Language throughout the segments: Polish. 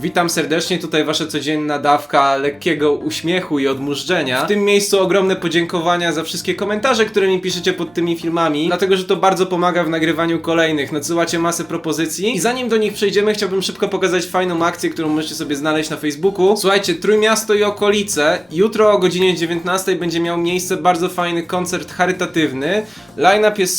Witam serdecznie, tutaj wasza codzienna dawka lekkiego uśmiechu i odmurzenia. W tym miejscu ogromne podziękowania za wszystkie komentarze, które mi piszecie pod tymi filmami, dlatego że to bardzo pomaga w nagrywaniu kolejnych. Nadsyłacie masę propozycji i zanim do nich przejdziemy, chciałbym szybko pokazać fajną akcję, którą możecie sobie znaleźć na Facebooku. Słuchajcie, Trójmiasto i okolice. Jutro o godzinie 19 będzie miał miejsce bardzo fajny koncert charytatywny. Line-up jest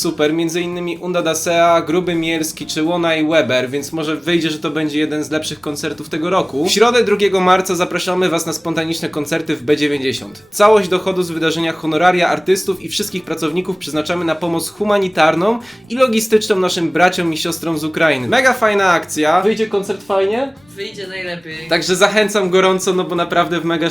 super, między innymi Unda Dasea, Gruby Mielski czy Łona i Weber, więc może wyjdzie, że to będzie jeden z lepszych koncertów tego roku. W środę 2 marca zapraszamy Was na spontaniczne koncerty w B90. Całość dochodu z wydarzenia honoraria artystów i wszystkich pracowników przeznaczamy na pomoc humanitarną i logistyczną naszym braciom i siostrom z Ukrainy. Mega fajna akcja. Wyjdzie koncert fajnie? Wyjdzie najlepiej. Także zachęcam gorąco, no bo naprawdę w mega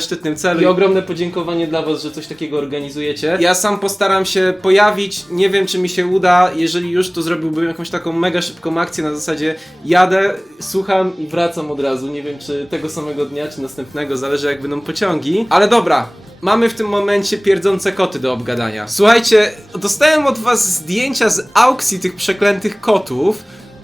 szczytnym celu. I ogromne podziękowanie dla Was, że coś takiego organizujecie. Ja sam postaram się pojawić, nie wiem czy mi się uda, jeżeli już to zrobiłbym jakąś taką mega szybką akcję na zasadzie jadę, słucham i wracam od razu. Nie wiem czy tego samego dnia, czy następnego, zależy jak będą pociągi. Ale dobra, Mamy w tym momencie pierdzące koty do obgadania. Słuchajcie, dostałem od was zdjęcia z aukcji tych przeklętych kotów.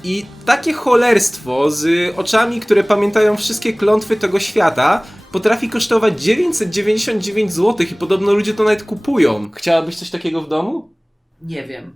I takie cholerstwo z oczami, które pamiętają wszystkie klątwy tego świata, potrafi kosztować 999 zł i podobno ludzie to nawet kupują. Chciałabyś coś takiego w domu? Nie wiem.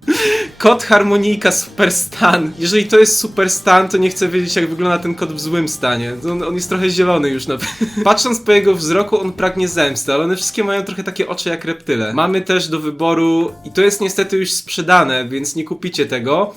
Kot harmonijka super stan. Jeżeli to jest super stan, to nie chcę wiedzieć jak wygląda ten kot w złym stanie. On, on jest trochę zielony już na Patrząc po jego wzroku, on pragnie zemsty, ale one wszystkie mają trochę takie oczy jak reptyle. Mamy też do wyboru, i to jest niestety już sprzedane, więc nie kupicie tego.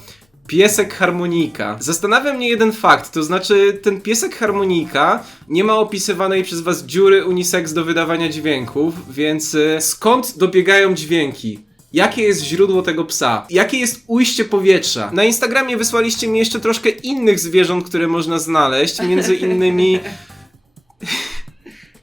Piesek harmonika. Zastanawia mnie jeden fakt, to znaczy ten piesek harmonika nie ma opisywanej przez was dziury unisex do wydawania dźwięków, więc y, skąd dobiegają dźwięki? Jakie jest źródło tego psa? Jakie jest ujście powietrza? Na Instagramie wysłaliście mi jeszcze troszkę innych zwierząt, które można znaleźć, między innymi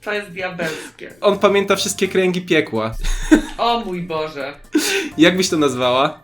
To jest diabelskie. on pamięta wszystkie kręgi piekła. O mój Boże. Jak byś to nazwała?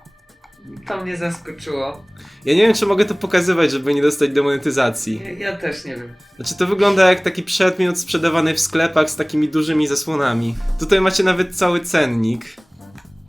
To mnie zaskoczyło. Ja nie wiem, czy mogę to pokazywać, żeby nie dostać demonetyzacji. Ja, ja też nie wiem. Znaczy to wygląda jak taki przedmiot sprzedawany w sklepach z takimi dużymi zasłonami. Tutaj macie nawet cały cennik.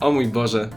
O mój Boże.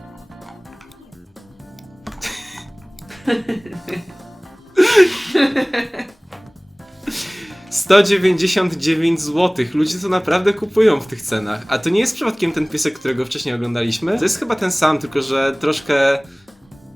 Sto dziewięćdziesiąt dziewięć złotych. Ludzie to naprawdę kupują w tych cenach. A to nie jest przypadkiem ten piesek, którego wcześniej oglądaliśmy? To jest chyba ten sam, tylko że troszkę...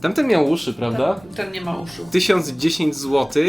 Tamten miał uszy, prawda? Ten, ten nie ma uszu. 1010 zł,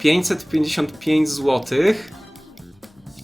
555 zł,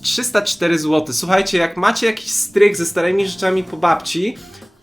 304 zł. Słuchajcie, jak macie jakiś stryk ze starymi rzeczami po babci,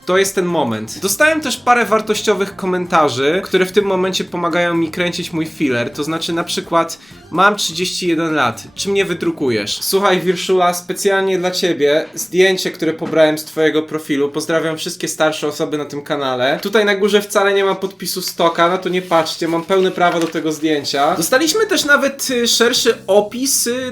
to jest ten moment. Dostałem też parę wartościowych komentarzy, które w tym momencie pomagają mi kręcić mój filler. To znaczy, na przykład, mam 31 lat, czy mnie wydrukujesz? Słuchaj, Wirszula, specjalnie dla ciebie zdjęcie, które pobrałem z twojego profilu. Pozdrawiam wszystkie starsze osoby na tym kanale. Tutaj na górze wcale nie ma podpisu stoka, no to nie patrzcie, mam pełne prawo do tego zdjęcia. Dostaliśmy też nawet y, szerszy opis y,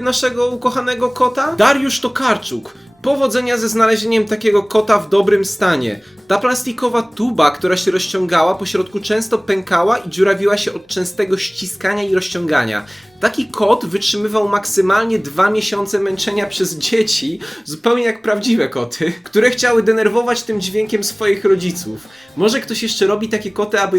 naszego ukochanego kota. Dariusz Tokarczuk. Powodzenia ze znalezieniem takiego kota w dobrym stanie. Ta plastikowa tuba, która się rozciągała, po środku często pękała i dziurawiła się od częstego ściskania i rozciągania. Taki kot wytrzymywał maksymalnie dwa miesiące męczenia przez dzieci, zupełnie jak prawdziwe koty, które chciały denerwować tym dźwiękiem swoich rodziców. Może ktoś jeszcze robi takie koty, aby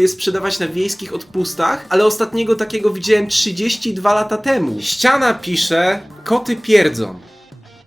je sprzedawać na wiejskich odpustach, ale ostatniego takiego widziałem 32 lata temu. Ściana pisze, koty pierdzą.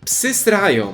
Psy srają.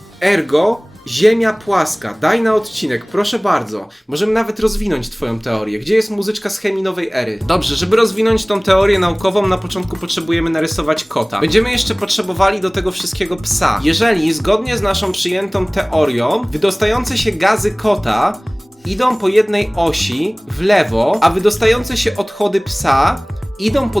Ergo, ziemia płaska. Daj na odcinek, proszę bardzo. Możemy nawet rozwinąć twoją teorię. Gdzie jest muzyczka z chemii nowej ery? Dobrze, żeby rozwinąć tą teorię naukową, na początku potrzebujemy narysować kota. Będziemy jeszcze potrzebowali do tego wszystkiego psa. Jeżeli, zgodnie z naszą przyjętą teorią, wydostające się gazy kota idą po jednej osi w lewo, a wydostające się odchody psa idą po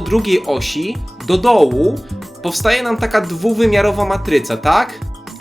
drugiej osi do dołu, powstaje nam taka dwuwymiarowa matryca, tak?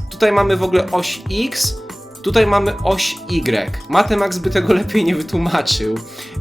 Tutaj mamy w ogóle oś X, tutaj mamy oś Y. Matemax by tego lepiej nie wytłumaczył.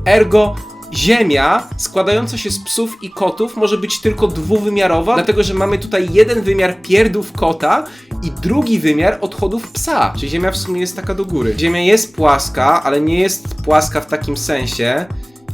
Ergo Ziemia składająca się z psów i kotów może być tylko dwuwymiarowa, dlatego że mamy tutaj jeden wymiar pierdów kota i drugi wymiar odchodów psa. Czyli Ziemia w sumie jest taka do góry. Ziemia jest płaska, ale nie jest płaska w takim sensie,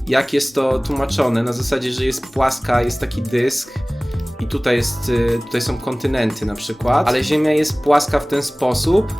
jak jest to tłumaczone. Na zasadzie, że jest płaska, jest taki dysk i tutaj, jest, y, tutaj są kontynenty na przykład, ale Ziemia jest płaska w ten sposób,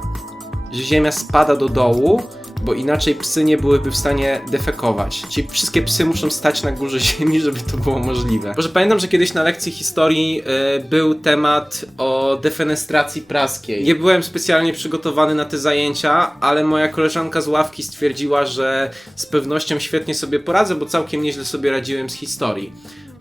że Ziemia spada do dołu, bo inaczej psy nie byłyby w stanie defekować. Czyli wszystkie psy muszą stać na górze ziemi, żeby to było możliwe. Może pamiętam, że kiedyś na lekcji historii e, był temat o defenestracji praskiej. Nie byłem specjalnie przygotowany na te zajęcia, ale moja koleżanka z ławki stwierdziła, że z pewnością świetnie sobie poradzę, bo całkiem nieźle sobie radziłem z historii.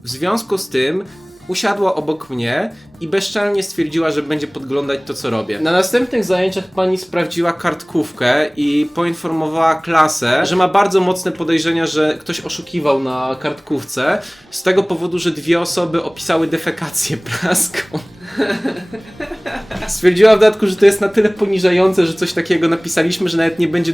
W związku z tym usiadła obok mnie i bezczelnie stwierdziła, że będzie podglądać to, co robię. Na następnych zajęciach pani sprawdziła kartkówkę i poinformowała klasę, że ma bardzo mocne podejrzenia, że ktoś oszukiwał na kartkówce z tego powodu, że dwie osoby opisały defekację praską. Stwierdziła w dodatku, że to jest na tyle poniżające, że coś takiego napisaliśmy, że nawet nie będzie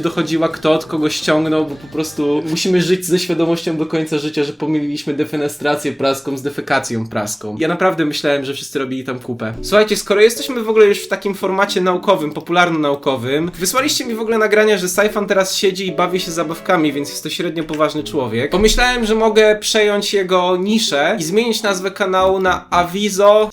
dochodziła kto od kogo ściągnął, bo po prostu musimy żyć ze świadomością do końca życia, że pomyliliśmy defenestrację praską z defekacją praską. Ja naprawdę myślałem, że wszyscy robili tam kupę. Słuchajcie, skoro jesteśmy w ogóle już w takim formacie naukowym, popularno-naukowym, wysłaliście mi w ogóle nagrania, że Saifan teraz siedzi i bawi się zabawkami, więc jest to średnio poważny człowiek. Pomyślałem, że mogę przejąć jego niszę i zmienić nazwę kanału na Avizo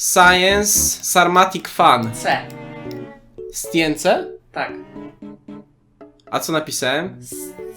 Science Sarmatic Fun. C. Stience? Tak. A co napisałem?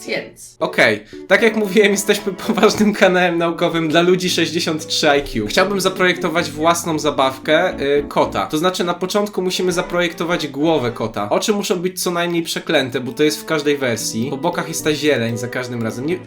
Science. Okej, tak jak mówiłem, jesteśmy poważnym kanałem naukowym dla ludzi 63 IQ. Chciałbym zaprojektować własną zabawkę y, kota. To znaczy, na początku musimy zaprojektować głowę kota. Oczy muszą być co najmniej przeklęte, bo to jest w każdej wersji. Po bokach jest ta zieleń za każdym razem. Nie.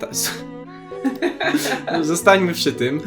Ta... Zostańmy przy tym.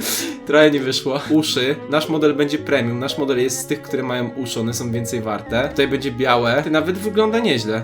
Trochę nie wyszło. Uszy. Nasz model będzie premium. Nasz model jest z tych, które mają uszy, one są więcej warte. Tutaj będzie białe. Ty nawet wygląda nieźle.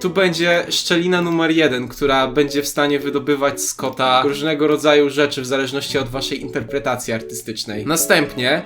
Tu będzie szczelina numer jeden, która będzie w stanie wydobywać z kota różnego rodzaju rzeczy w zależności od waszej interpretacji artystycznej. Następnie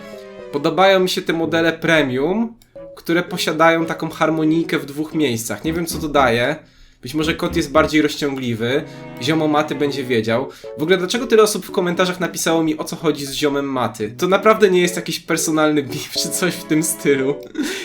podobają mi się te modele premium, które posiadają taką harmonijkę w dwóch miejscach. Nie wiem co to daje. Być może kot jest bardziej rozciągliwy, ziomo maty będzie wiedział. W ogóle dlaczego tyle osób w komentarzach napisało mi o co chodzi z ziomem maty? To naprawdę nie jest jakiś personalny beef czy coś w tym stylu.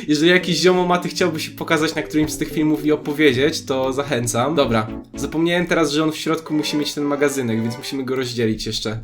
Jeżeli jakiś ziomo maty chciałby się pokazać na którymś z tych filmów i opowiedzieć, to zachęcam. Dobra, zapomniałem teraz, że on w środku musi mieć ten magazynek, więc musimy go rozdzielić jeszcze.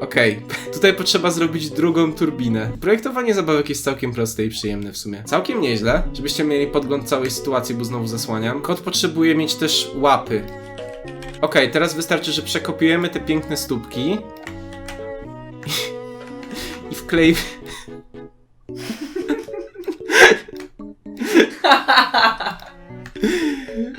Okej, tutaj potrzeba zrobić drugą turbinę. Projektowanie zabawek jest całkiem proste i przyjemne w sumie. Całkiem nieźle, żebyście mieli podgląd całej sytuacji, bo znowu zasłaniam. Kot potrzebuje mieć też łapy. Okej, teraz wystarczy, że przekopiujemy te piękne stópki. I wkleimy...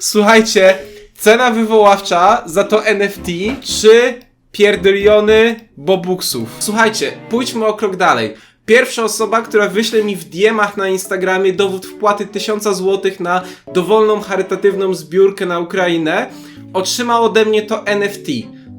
Słuchajcie, cena wywoławcza za to NFT 3 pierdyliony bobuksów. Słuchajcie, pójdźmy o krok dalej. Pierwsza osoba, która wyśle mi w diemach na Instagramie dowód wpłaty 1000 zł na dowolną charytatywną zbiórkę na Ukrainę, otrzyma ode mnie to NFT.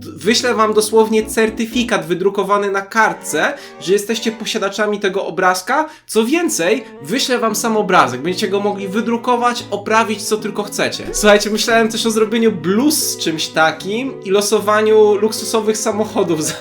Wyślę wam dosłownie certyfikat wydrukowany na kartce, że jesteście posiadaczami tego obrazka. Co więcej, wyślę wam sam obrazek. Będziecie go mogli wydrukować, oprawić co tylko chcecie. Słuchajcie, myślałem też o zrobieniu blues z czymś takim i losowaniu luksusowych samochodów za...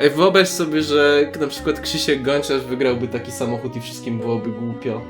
Ej, wyobraź sobie, że na przykład Krzysiek Gonciarz wygrałby taki samochód i wszystkim byłoby głupio.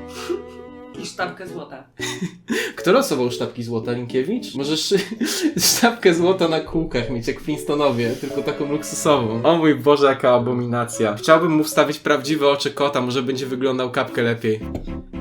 I sztabkę złota. Kto losował sztabki złota, Linkiewicz? Możesz sztabkę złota na kółkach mieć jak Flintstonowie, tylko taką luksusową. O mój Boże, jaka abominacja. Chciałbym mu wstawić prawdziwe oczy kota, może będzie wyglądał kapkę lepiej.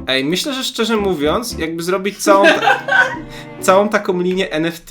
Ej, myślę, że szczerze mówiąc, jakby zrobić całą, ta całą taką linię NFT,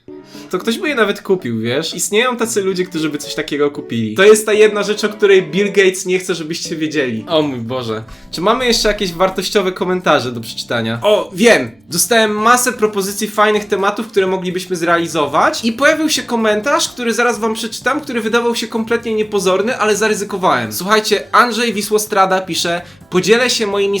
to ktoś by je nawet kupił, wiesz? Istnieją tacy ludzie, którzy by coś takiego kupili. To jest ta jedna rzecz, o której Bill Gates nie chce, żebyście wiedzieli. O mój Boże. Czy mamy jeszcze jakieś wartościowe komentarze do przeczytania? O, wiem! Dostałem masę propozycji fajnych tematów, które moglibyśmy zrealizować i pojawił się komentarz, który zaraz wam przeczytam, który wydawał się kompletnie niepozorny, ale zaryzykowałem. Słuchajcie, Andrzej Wisłostrada pisze Podzielę się moimi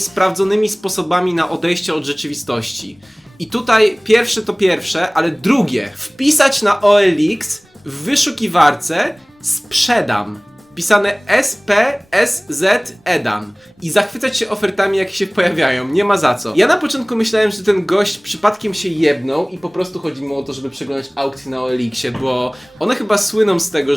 sprawdzonymi sposobami na odejście od rzeczywistości. I tutaj pierwsze to pierwsze, ale drugie. Wpisać na OLX w wyszukiwarce sprzedam. Pisane SPSZ EDAM. I zachwycać się ofertami, jakie się pojawiają. Nie ma za co. Ja na początku myślałem, że ten gość przypadkiem się jebnął i po prostu chodzi mu o to, żeby przeglądać aukcje na OLX-ie, bo one chyba słyną z tego,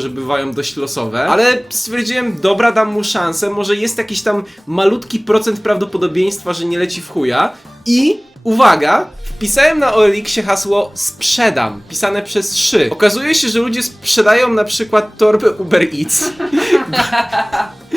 że bywają dość losowe. Ale stwierdziłem, dobra, dam mu szansę. Może jest jakiś tam malutki procent prawdopodobieństwa, że nie leci w chuja. I Uwaga! Wpisałem na OLX-ie hasło sprzedam, pisane przez szy. Okazuje się, że ludzie sprzedają na przykład torbę Uber Eats.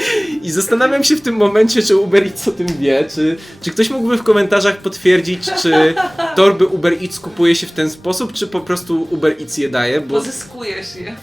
I zastanawiam się w tym momencie, czy Uber Eats o tym wie, czy, czy ktoś mógłby w komentarzach potwierdzić, czy torby Uber Eats kupuje się w ten sposób, czy po prostu Uber Eats je daje, bo Pozyskujesz je.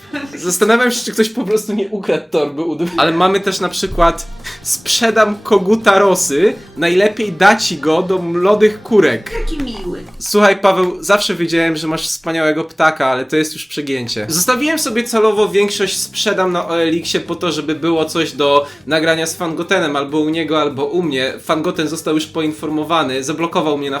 zastanawiam się, czy ktoś po prostu nie ukradł torby Uber Ale mamy też na przykład sprzedam koguta rosy, najlepiej da ci go do młodych kurek. Jaki miły. Słuchaj, Paweł, zawsze wiedziałem, że masz wspaniałego ptaka, ale to jest już przegięcie. Zostawiłem sobie celowo większość sprzedam na OLX-ie po to, żeby było coś do nagrania z Fangotenem, albo u niego, albo u mnie. Fangoten został już poinformowany, zablokował mnie na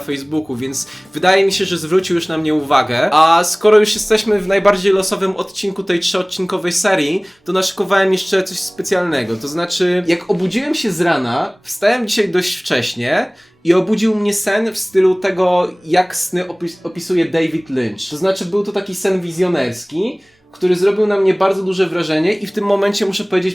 Facebooku, więc wydaje mi się, że zwrócił już na mnie uwagę. A skoro już jesteśmy w najbardziej losowym odcinku tej trzyodcinkowej serii, to naszykowałem jeszcze coś specjalnego. To znaczy, jak obudziłem się z rana, wstałem dzisiaj dość wcześnie, i obudził mnie sen w stylu tego, jak sny opis opisuje David Lynch. To znaczy, był to taki sen wizjonerski, który zrobił na mnie bardzo duże wrażenie i w tym momencie muszę powiedzieć,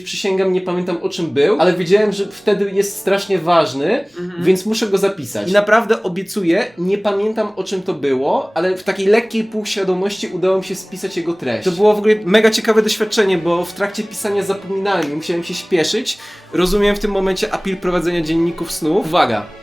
przysięgam, nie pamiętam o czym był, ale wiedziałem, że wtedy jest strasznie ważny, więc muszę go zapisać. I naprawdę obiecuję, nie pamiętam o czym to było, ale w takiej lekkiej półświadomości udało mi się spisać jego treść. To było w ogóle mega ciekawe doświadczenie, bo w trakcie pisania zapominałem i musiałem się śpieszyć. Rozumiem w tym momencie apel prowadzenia dzienników snów. Uwaga!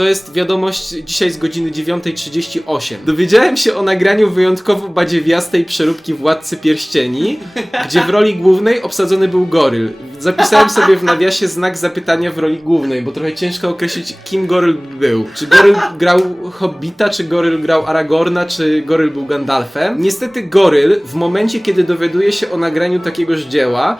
To jest wiadomość dzisiaj z godziny 9.38. Dowiedziałem się o nagraniu wyjątkowo badziewiastej przeróbki Władcy Pierścieni, gdzie w roli głównej obsadzony był goryl. Zapisałem sobie w nawiasie znak zapytania w roli głównej, bo trochę ciężko określić, kim goryl był. Czy goryl grał Hobbita, czy goryl grał Aragorna, czy goryl był Gandalfem. Niestety goryl, w momencie kiedy dowiaduje się o nagraniu takiegoż dzieła,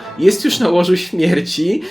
jest już na łożu śmierci,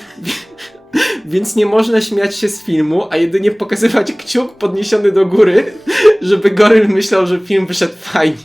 więc nie można śmiać się z filmu, a jedynie pokazywać kciuk podniesiony do góry, żeby goryl myślał, że film wyszedł fajnie.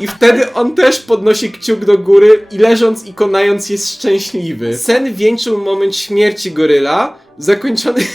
I wtedy on też podnosi kciuk do góry i leżąc i konając jest szczęśliwy. Sen wieńczył moment śmierci goryla, zakończony...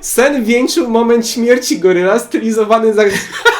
Sen wieńczył moment śmierci goryla, stylizowany za...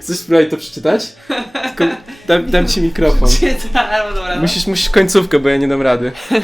Chcesz spróbować to przeczytać? Tylko dam, dam ci mikrofon. Czytałem, dobra. Musisz, musisz końcówkę, bo ja nie dam rady.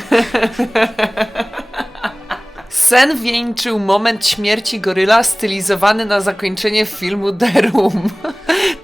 Sen wieńczył moment śmierci goryla stylizowany na zakończenie filmu The Room.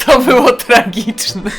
To było tragiczne.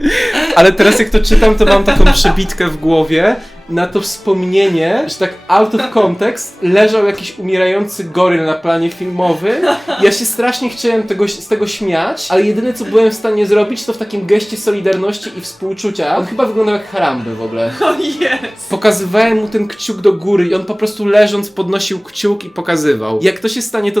Ale teraz jak to czytam, to mam taką przebitkę w głowie na to wspomnienie, że tak out of context leżał jakiś umierający goryl na planie filmowym. Ja się strasznie chciałem tego, z tego śmiać, ale jedyne co byłem w stanie zrobić, to w takim geście solidarności i współczucia. On chyba wyglądał jak Harambe w ogóle. O jest. Pokazywałem mu ten kciuk do góry i on po prostu leżąc podnosił kciuk i pokazywał. Jak to się stanie to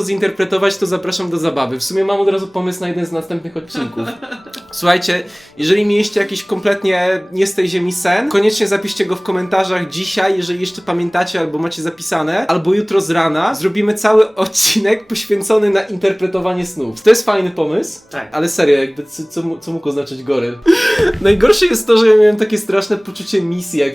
zinterpretować, to zapraszam do zabawy. W sumie mam od razu pomysł na jeden z następnych odcinków. Słuchajcie, jeżeli mieliście jakiś kompletnie nie z tej ziemi sen, koniecznie zapiszcie go w komentarzach dzisiaj, jeżeli jeszcze pamiętacie albo macie zapisane, albo jutro z rana zrobimy cały odcinek poświęcony na interpretowanie snów. To jest fajny pomysł, Tak. ale serio, jakby co, co, co mógł oznaczać goryl? Najgorsze jest to, że ja miałem takie straszne poczucie misji, jak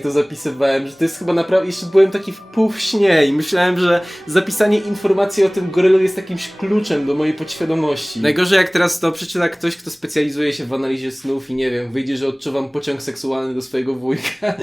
to zapisywałem, że to jest chyba naprawdę, jeszcze byłem taki w pół śnie i myślałem, że zapisanie informacji o tym gorylu jest jakimś kluczem do mojej podświadomości. Najgorzej jak teraz to przeczyta ktoś, kto specjalizuje się w analizie snów i nie wiem, wyjdzie, że odczuwam pociąg seksualny do swojego wujka.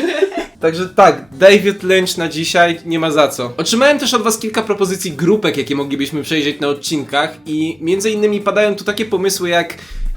Także tak, David Lynch na dzisiaj nie ma za co. Otrzymałem też od was kilka propozycji grupek, jakie moglibyśmy przejrzeć na odcinkach i między innymi padają tu takie pomysły jak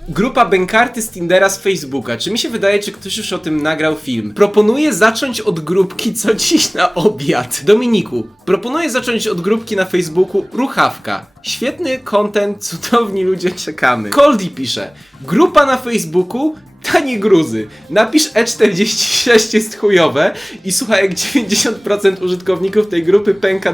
Grupa Bękarty z Tindera z Facebooka. Czy mi się wydaje, czy ktoś już o tym nagrał film? Proponuję zacząć od grupki co dziś na obiad. Dominiku, proponuję zacząć od grupki na Facebooku Ruchawka. Świetny content, cudowni ludzie, czekamy. Coldy pisze, grupa na Facebooku Tanie gruzy. Napisz E46 jest chujowe i słuchaj, jak 90% użytkowników tej grupy pęka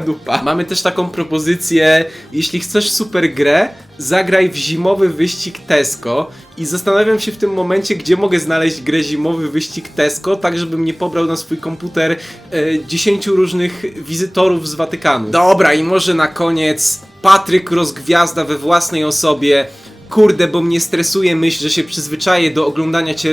dupa. Mamy też taką propozycję, jeśli chcesz super grę, zagraj w zimowy wyścig Tesco i zastanawiam się w tym momencie, gdzie mogę znaleźć grę zimowy wyścig Tesco, tak żebym nie pobrał na swój komputer e, 10 różnych wizytorów z Watykanu. Dobra, i może na koniec Patryk rozgwiazda we własnej osobie Kurde, bo mnie stresuje myśl, że się przyzwyczaję do oglądania cię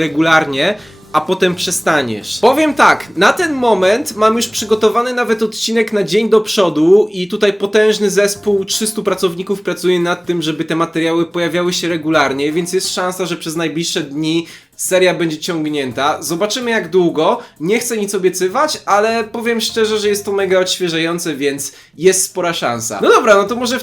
regularnie, a potem przestaniesz. Powiem tak, na ten moment mam już przygotowany nawet odcinek na dzień do przodu i tutaj potężny zespół 300 pracowników pracuje nad tym, żeby te materiały pojawiały się regularnie, więc jest szansa, że przez najbliższe dni seria będzie ciągnięta. Zobaczymy jak długo. Nie chcę nic obiecywać, ale powiem szczerze, że jest to mega odświeżające, więc jest spora szansa. No dobra, no to może w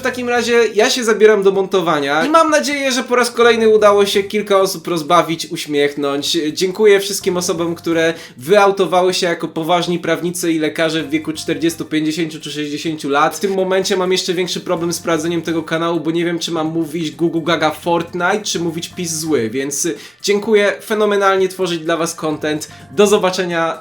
takim razie ja się zabieram do montowania i mam nadzieję, że po raz kolejny udało się kilka osób rozbawić, uśmiechnąć. Dziękuję wszystkim osobom, które wyautowały się jako poważni prawnicy i lekarze w wieku 40, 50 czy 60 lat. W tym momencie mam jeszcze większy problem z prowadzeniem tego kanału, bo nie wiem, czy mam mówić Gugu Gaga Fortnite, czy mówić PiS zły, więc dziękuję, fenomenalnie tworzyć dla Was content. Do zobaczenia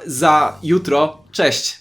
za jutro. Cześć!